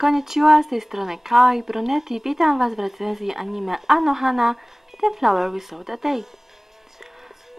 Konnichiwa, z tej strony Kai Brunetti. Witam Was w recenzji anime Anohana The Flower We Saw That Day.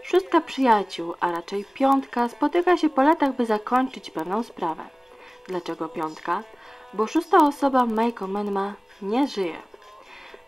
Szóstka przyjaciół, a raczej piątka, spotyka się po latach, by zakończyć pewną sprawę. Dlaczego piątka? Bo szósta osoba, Meiko Menma, nie żyje.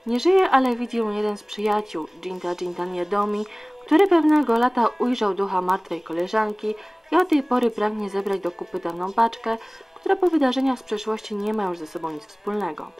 Nie żyje, ale widzi ją jeden z przyjaciół, Jinta Jinta Niedomi, który pewnego lata ujrzał ducha martwej koleżanki i od tej pory pragnie zebrać do kupy dawną paczkę, która po wydarzeniach z przeszłości nie ma już ze sobą nic wspólnego.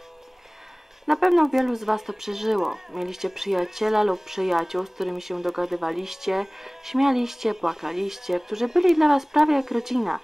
Na pewno wielu z Was to przeżyło. Mieliście przyjaciela lub przyjaciół, z którymi się dogadywaliście, śmialiście, płakaliście, którzy byli dla Was prawie jak rodzina.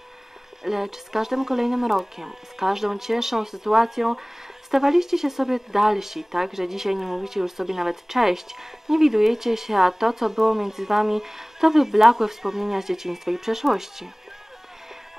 Lecz z każdym kolejnym rokiem, z każdą cięższą sytuacją stawaliście się sobie dalsi, tak, że dzisiaj nie mówicie już sobie nawet cześć, nie widujecie się, a to, co było między Wami, to wyblakłe wspomnienia z dzieciństwa i przeszłości.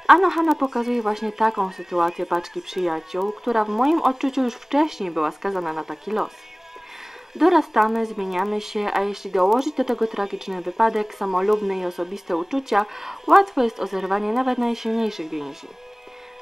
Anohana pokazuje właśnie taką sytuację paczki przyjaciół, która w moim odczuciu już wcześniej była skazana na taki los. Dorastamy, zmieniamy się, a jeśli dołożyć do tego tragiczny wypadek, samolubne i osobiste uczucia, łatwo jest o zerwanie nawet najsilniejszych więzi.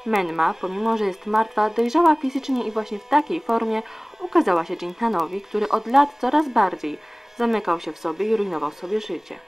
Menma, pomimo że jest martwa, dojrzała fizycznie i właśnie w takiej formie ukazała się Jintanowi, który od lat coraz bardziej zamykał się w sobie i rujnował sobie życie.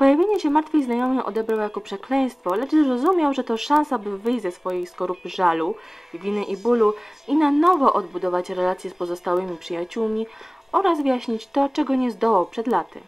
Pojawienie się martwej znajomej odebrał jako przekleństwo, lecz zrozumiał, że to szansa, by wyjść ze swojej skorupy żalu, winy i bólu i na nowo odbudować relacje z pozostałymi przyjaciółmi oraz wyjaśnić to, czego nie zdołał przed laty.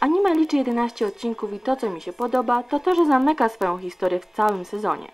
Anime liczy 11 odcinków i to, co mi się podoba, to to, że zamyka swoją historię w całym sezonie.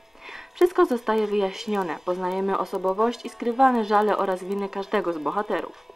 Wszystko zostaje wyjaśnione, poznajemy osobowość i skrywane żale oraz winy każdego z bohaterów.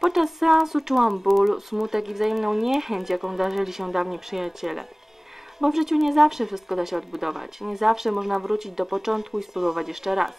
Podczas seansu czułam ból, smutek i wzajemną niechęć, jaką darzyli się dawni przyjaciele. Bo w życiu nie zawsze wszystko da się odbudować, nie zawsze można wrócić do początku i spróbować jeszcze raz.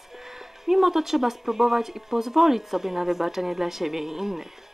Mimo to trzeba spróbować i pozwolić sobie na wybaczenie dla siebie i innych.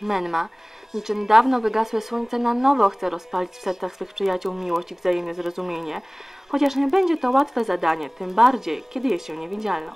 Menma, niczym dawno wygasłe słońce, na nowo chce rozpalić w sercach swych przyjaciół miłość i wzajemne zrozumienie, chociaż nie będzie to łatwe zadanie, tym bardziej, kiedy jest się niewidzialną.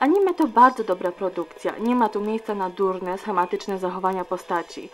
Anime to bardzo dobra produkcja, nie ma tu miejsca na durne, schematyczne zachowania postaci.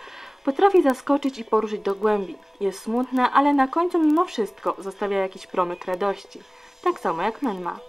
Potrafi zaskoczyć i poruszyć do głębi. Jest smutne, ale na końcu mimo wszystko zostawia jakiś promyk radości. Tak samo jak Menma.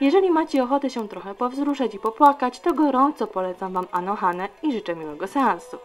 Jeżeli macie ochotę się trochę powzruszać i popłakać, to gorąco polecam Wam Anohane i życzę miłego seansu.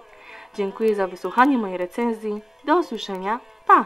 Dziękuję za wysłuchanie mojej recenzji. Do usłyszenia. Pa!